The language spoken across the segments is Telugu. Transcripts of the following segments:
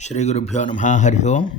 శ్రీ గురుభ్యో నమ హరి ఓం.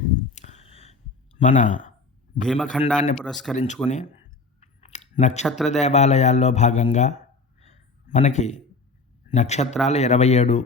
మన భీమఖండాన్ని పురస్కరించుకుని నక్షత్ర దేవాలయాల్లో భాగంగా మనకి నక్షత్రాలు ఇరవై ఏడు.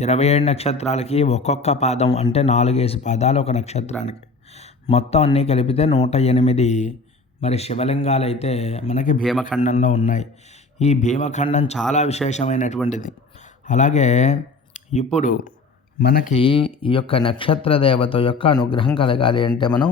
ఇరవై ఏడు నక్షత్రాలకి ఒక్కొక్క పాదం అంటే నాలుగేసి పాదాలు ఒక నక్షత్రానికి. మొత్తం అన్నీ కలిపితే నూట ఎనిమిది. మరి శివలింగాలు అయితే మనకి భీమఖండంలో ఉన్నాయి. ఈ భీమఖండం చాలా విశేషమైనటువంటిది. అలాగే ఇప్పుడు మనకి ఈ యొక్క నక్షత్ర దేవత యొక్క అనుగ్రహం కలగాలి అంటే మనం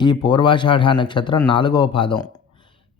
ఈ పూర్వాషాఢ నక్షత్రం నాలుగవ పాదం.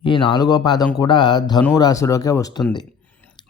ఈ నాలుగవ పాదం కూడా ధనురాశిలోకే వస్తుంది.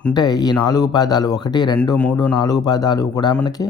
అంటే ఈ నాలుగు పాదాలు ఒకటి రెండు మూడు నాలుగు పాదాలు కూడా మనకి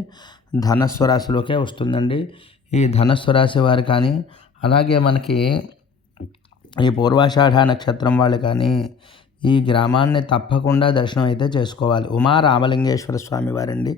ధనస్సు రాశిలోకే వస్తుందండి. ఈ ధనస్సు రాశి వారు కానీ అలాగే మనకి ఈ పూర్వాషాఢ నక్షత్రం వాళ్ళు కానీ ఈ గ్రామాన్ని తప్పకుండా దర్శనం అయితే చేసుకోవాలి. ఉమా రామలింగేశ్వర స్వామి వారండి.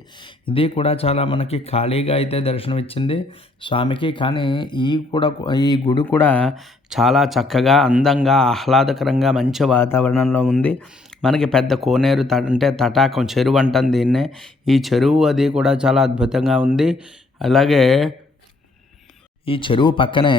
ఇది కూడా చాలా మనకి ఖాళీగా అయితే దర్శనం ఇచ్చింది స్వామికి. కానీ ఈ కూడా ఈ గుడి కూడా చాలా చక్కగా అందంగా ఆహ్లాదకరంగా మంచి వాతావరణంలో ఉంది. మనకి పెద్ద కోనేరు త అంటే తటాకం చెరువు అంటాం దీన్నే. ఈ చెరువు అది కూడా చాలా అద్భుతంగా ఉంది. అలాగే ఈ చెరువు పక్కనే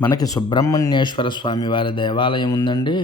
మనకి సుబ్రహ్మణ్యేశ్వర స్వామి వారి దేవాలయం ఉందండి.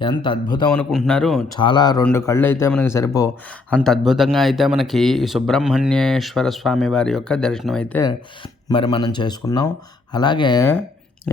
ఎంత అద్భుతం అనుకుంటున్నారు? చాలా రెండు కళ్ళు అయితే మనకి సరిపో. అంత అద్భుతంగా అయితే మనకి సుబ్రహ్మణ్యేశ్వర స్వామి వారి యొక్క దర్శనం అయితే మరి మనం చేసుకున్నాం. అలాగే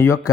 ఈ యొక్క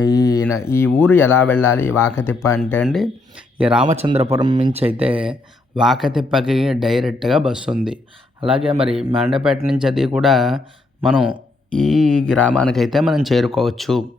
ఈ ఈ ఊరు ఎలా వెళ్ళాలి? వాకతిప్ప అంటే అండి ఈ రామచంద్రపురం నుంచి అయితే వాకతిప్పకి డైరెక్ట్గా బస్సు ఉంది. అలాగే మరి మెండపేట నుంచి అది కూడా మనం ఈ గ్రామానికైతే మనం చేరుకోవచ్చు.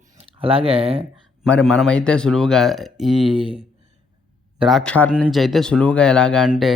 అలాగే మరి మనమైతే సులువుగా ఈ ద్రాక్షారం నుంచి అయితే సులువుగా ఎలాగా అంటే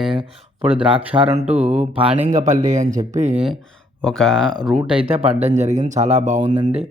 ఇప్పుడు ద్రాక్షారం టు పాణింగపల్లి అని చెప్పి ఒక రూట్ అయితే పడడం జరిగింది. చాలా బాగుందండి.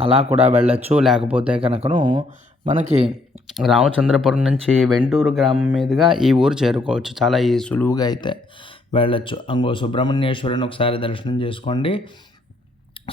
అలా కూడా వెళ్ళొచ్చు. లేకపోతే కనుకను మనకి రామచంద్రపురం నుంచి వెంటూరు గ్రామం మీదుగా ఈ ఊరు చేరుకోవచ్చు. చాలా ఈ సులువుగా అయితే వెళ్ళొచ్చు. అంగో సుబ్రహ్మణ్యేశ్వరుని ఒకసారి దర్శనం చేసుకోండి.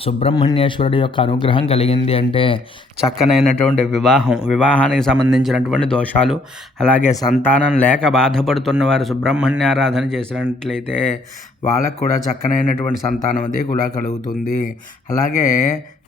సుబ్రహ్మణ్యేశ్వరుడు యొక్క అనుగ్రహం కలిగింది అంటే చక్కనైనటువంటి వివాహం వివాహానికి సంబంధించినటువంటి దోషాలు అలాగే సంతానం లేక బాధపడుతున్న వారు సుబ్రహ్మణ్యారాధన చేసినట్లయితే వాళ్ళకు కూడా చక్కనైనటువంటి సంతానం అది కూడా కలుగుతుంది. అలాగే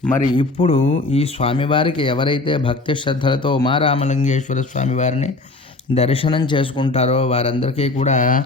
మరి ఇప్పుడు ఈ స్వామివారికి ఎవరైతే భక్తి శ్రద్ధలతో ఉమారామలింగేశ్వర స్వామివారిని దర్శనం చేసుకుంటారో వారందరికీ కూడా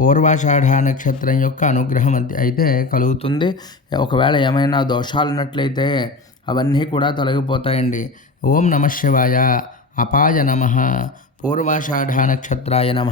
పూర్వాషాఢ నక్షత్రం యొక్క అనుగ్రహం అయితే కలుగుతుంది. ఒకవేళ ఏమైనా దోషాలు ఉన్నట్లయితే అవన్నీ కూడా తొలగిపోతాయండి. ఓం నమ శివాయ. అపాయ నమ. పూర్వాషాఢ నక్షత్రాయ నమ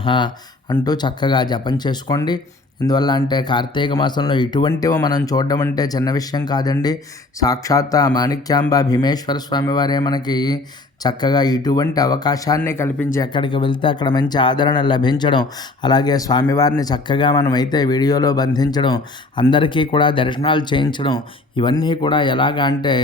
అంటూ చక్కగా జపం చేసుకోండి. ఎందువల్ల అంటే కార్తీక మాసంలో ఇటువంటివి మనం చూడడం అంటే చిన్న విషయం కాదండి. సాక్షాత్ మాణిక్యాంబ భీమేశ్వర స్వామి వారే మనకి చక్కగా ఇటువంటి అవకాశాన్ని కల్పించి ఎక్కడికి వెళ్తే అక్కడ మంచి ఆదరణ లభించడం అలాగే స్వామివారిని చక్కగా మనం అయితే వీడియోలో బంధించడం అందరికీ కూడా దర్శనాలు చేయించడం ఇవన్నీ కూడా ఎలాగా అంటే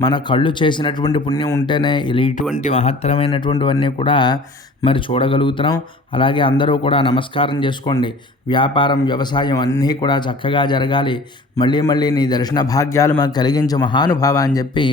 మన కళ్ళు చేసినటువంటి పుణ్యం ఉంటేనే ఇటువంటి మహత్తరమైనటువంటివన్నీ కూడా మరి చూడగలుగుతున్నాం. అలాగే అందరూ కూడా నమస్కారం చేసుకోండి. వ్యాపారం వ్యవసాయం అన్నీ కూడా చక్కగా జరగాలి. మళ్ళీ మళ్ళీ నీ దర్శన భాగ్యాలు మాకు కలిగించు మహానుభావ అని చెప్పి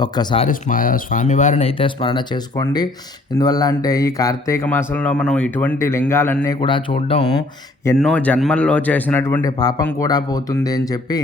ఒక్కసారి స్మా స్వామివారిని అయితే స్మరణ చేసుకోండి. ఎందువల్ల అంటే ఈ కార్తీక మాసంలో మనం ఇటువంటి లింగాలన్నీ కూడా చూడడం ఎన్నో జన్మల్లో చేసినటువంటి పాపం కూడా పోతుంది అని చెప్పి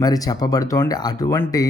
మరి చెప్పబడుతోంది. అటువంటి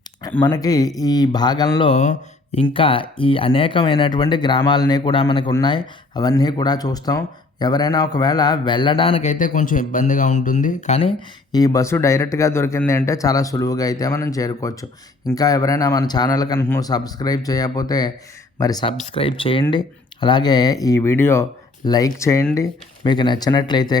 మనకి ఈ భాగంలో ఇంకా ఈ అనేకమైనటువంటి గ్రామాలన్నీ కూడా మనకు ఉన్నాయి అవన్నీ కూడా చూస్తాం. ఎవరైనా ఒకవేళ వెళ్ళడానికైతే కొంచెం ఇబ్బందిగా ఉంటుంది. కానీ ఈ బస్సు డైరెక్ట్గా దొరికింది అంటే చాలా సులువుగా అయితే మనం చేరుకోవచ్చు. ఇంకా ఎవరైనా మన ఛానల్ కనుక సబ్స్క్రైబ్ చేయకపోతే మరి సబ్స్క్రైబ్ చేయండి. అలాగే ఈ వీడియో లైక్ చేయండి. మీకు నచ్చినట్లయితే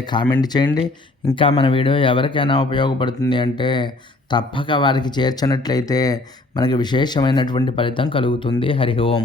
కామెంట్ చేయండి. ఇంకా మన వీడియో ఎవరికైనా ఉపయోగపడుతుంది అంటే తప్పక వారికి చేర్చినట్లయితే మనకి విశేషమైనటువంటి ఫలితం కలుగుతుంది. హరి ఓం.